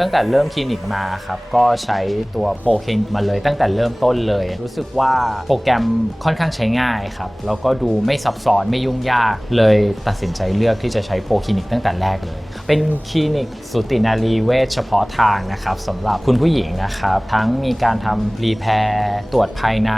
ตั้งแต่เริ่มคลินิกมาครับ ก็ใช้ตัวโปรเคนิกมาเลยตั้งแต่เริ่มต้นเลย รู้สึกว่าโปรแกรมค่อนข้างใช้ง่ายครับ แล้วก็ดูไม่ซับซ้อนไม่ยุ่งยาก เลยตัดสินใจเลือกที่จะใช้โปรคลินิกตั้งแต่แรกเลย เป็นคลินิกสูตินารีเวชเฉพาะทางนะครับสำหรับคุณผู้หญิงนะครับ ทั้งมีการทำรีแพร์ตรวจภายใน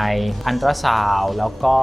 อันตราซาวแล้วก็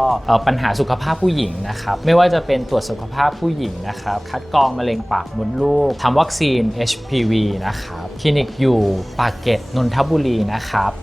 ปัญหาสุขภาพผู้หญิงนะครับไม่ว่าจะเป็นตรวจสุขภาพผู้หญิงนะครับคัดกรองมะเร็งปากมดลูกทำวัคซีน HPV นะครับ คลินิกอยู่ปากเกร็ดนนทบุรีนะครับ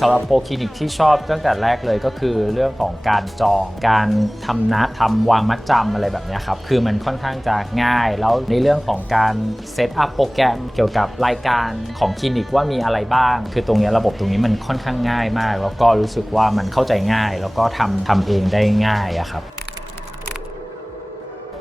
สำหรับโปรคลินิกที่ชอบตั้งแต่แรกเลยก็คือเรื่องของการจองการทำนัดทำวางมัดจำอะไรแบบนี้ครับคือมันค่อนข้างจะง่าย แล้วในเรื่องของการเซตอัพโปรแกรมเกี่ยวกับรายการของคลินิกว่ามีอะไรบ้าง คือตรงนี้ระบบตรงนี้มันค่อนข้างง่ายมาก แล้วก็รู้สึกว่ามันเข้าใจง่าย แล้วก็ทำทำเองได้ง่ายอะครับ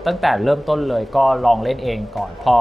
ตั้งแต่เริ่มต้นเลยก็ลองเล่นเองก่อนพอ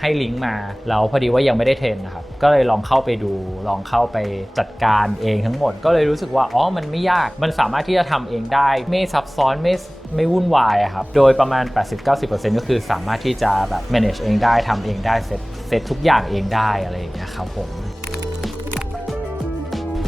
ให้ลิงก์มาแล้วพอดีว่ายังไม่ได้เทรนนะครับ ก็เลยลองเข้าไปดูลองเข้าไปจัดการเองทั้งหมด ก็เลยรู้สึกว่าอ๋อมันไม่ยากมันสามารถที่จะทำเองได้ ไม่ซับซ้อนไม่ไม่วุ่นวายครับโดยประมาณ 80-90%ก็คือสามารถที่จะแบบ manage เองได้ทำเองได้เซตเซตทุกอย่างเองได้อะไรอย่างเงี้ยครับผม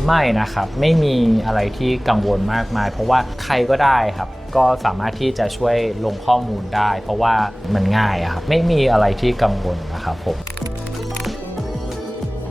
ไม่นะครับ ไม่มีอะไรที่กังวลมากมาย เพราะว่าใครก็ได้ครับ ก็สามารถที่จะช่วยลงข้อมูลได้ เพราะว่ามันง่ายครับ ไม่มีอะไรที่กังวลนะครับผม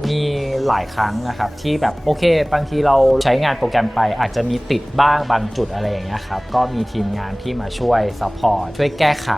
มีหลายครั้งนะครับที่แบบโอเค บางทีเราใช้งานโปรแกรมไป อาจจะมีติดบ้างบางจุดอะไรอย่างเงี้ยครับก็มีทีมงานที่มาช่วยซัพพอร์ตช่วยแก้ไข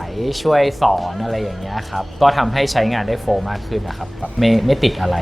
ช่วยสอนอะไรอย่างเงี้ยครับก็ทำให้ใช้งานได้โฟล์มากขึ้นนะครับแบบไม่ไม่ติดอะไร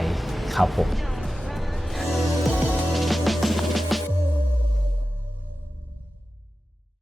ครับผม